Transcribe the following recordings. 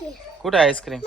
खायचे कुठे आईस्क्रीम?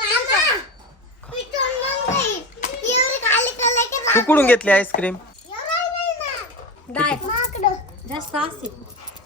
तू कुठून घेतली आईस्क्रीम? एवढं नाही ना. डाय माकडं जास्त असते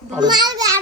मला बी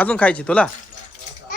अजून. खायची तुला?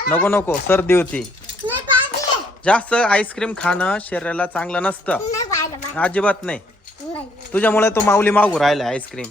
नको नको. सर्दी होती नाही पाहिजे. जास्त आईस्क्रीम खाणं शरीराला चांगलं नसतं. अजिबात नाही. तुझ्यामुळे तो माऊली मागू राहिला आईस्क्रीम.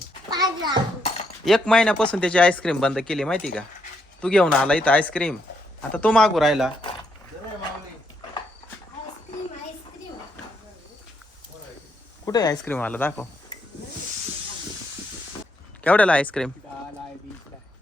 एक महिन्यापासून त्याची आईस्क्रीम बंद केली माहिती का? तू घेऊन आला इथं आईस्क्रीम. आता तो मागू राहिला. कुठे आहे आईस्क्रीम आला दाखव. केवढ्याला आईस्क्रीम?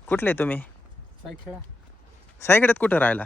कुठले तुम्ही? सायखेडा सायकड्यात कुठं राहिला?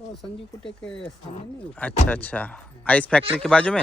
हो संजीव कुटे के सामने नहीं अच्छा अच्छा. आइस फैक्ट्री के बाजू में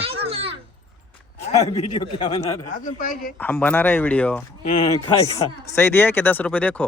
वीडियो क्या बना रहा हम बना रहे वीडियो सही दिया कि दस रुपए देखो?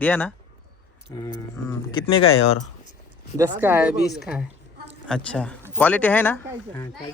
दिया ना? हम्म, कितने का है और? दस का है बीस का है। अच्छा। क्वालिटी है ना?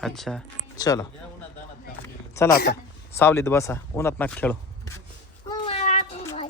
अच्छा। चलो। चला आता। सावलीत बसा। उन्हात नका खेळू.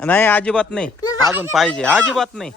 नाही अजिबात नाही. अजून पाहिजे. अजिबात नाही.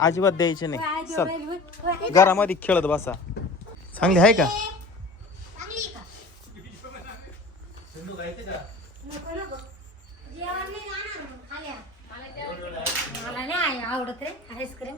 अजिबात द्यायचे नाही. चल. घरामध्ये खेळत बसा. चांगली आहे का? चांगली का? नाही आवडत रे आईस्क्रीम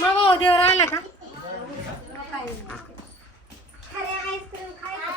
मग भाऊ देव राहिला का? अरे आईस्क्रीम खायचं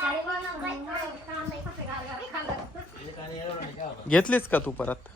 घेतलीच का तू परत?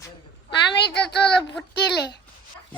आम्ही तर तुझं फुटतील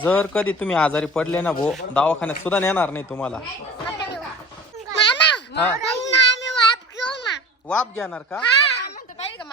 जर कधी तुम्ही आजारी पडले ना भो दवाखान्यात सुद्धा नेणार नाही तुम्हाला. मामा हा. मग ना आम्ही वाप घेऊ ना. वाप घेणार का? का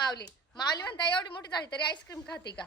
माऊली माऊली म्हणता एवढी मोठी झाली तरी आईस्क्रीम खाते का?